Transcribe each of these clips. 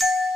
you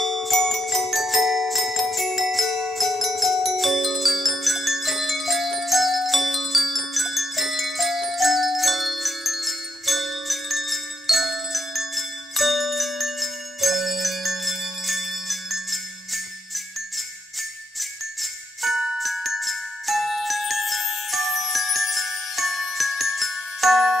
Bye.